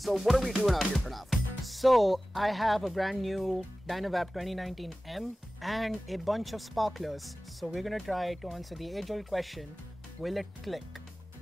So what are we doing out here, Pranav? So I have a brand new DynaVap 2019M and a bunch of sparklers. So we're gonna try to answer the age-old question, will it click?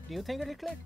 Do you think it'll click?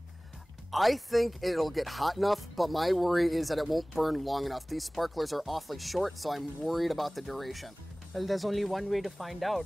I think it'll get hot enough, but my worry is that it won't burn long enough. These sparklers are awfully short, so I'm worried about the duration. Well, there's only one way to find out.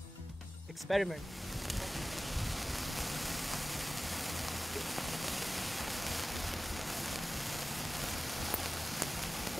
Experiment.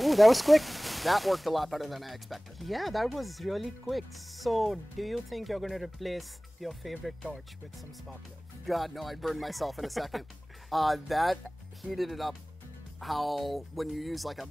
Ooh, that was quick. That worked a lot better than I expected. Yeah, that was really quick. So, do you think you're going to replace your favorite torch with some sparkler? God, no, I'd burn myself in a second. uh, that heated it up how when you use like a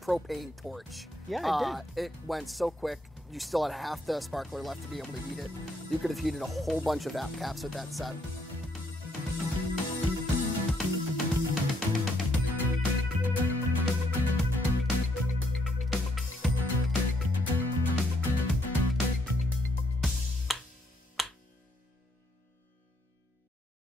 propane torch. Yeah, it uh, It went so quick. You still had half the sparkler left to be able to heat it. You could have heated a whole bunch of VapCaps with that set.